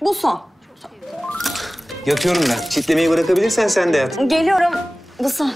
Bu son. Yatıyorum ben. Çitlemeyi bırakabilirsen sen de yat. Geliyorum. Bu son.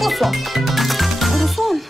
Bu son. Bu son.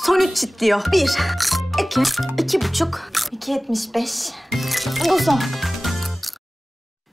Son üç çit diyor. Bir, iki, iki buçuk, iki yetmiş beş. Bu son.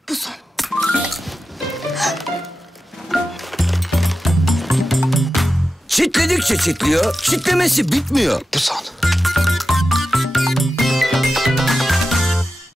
Bu son. Çitledikçe çitliyor, çitlemesi bitmiyor. Bu son.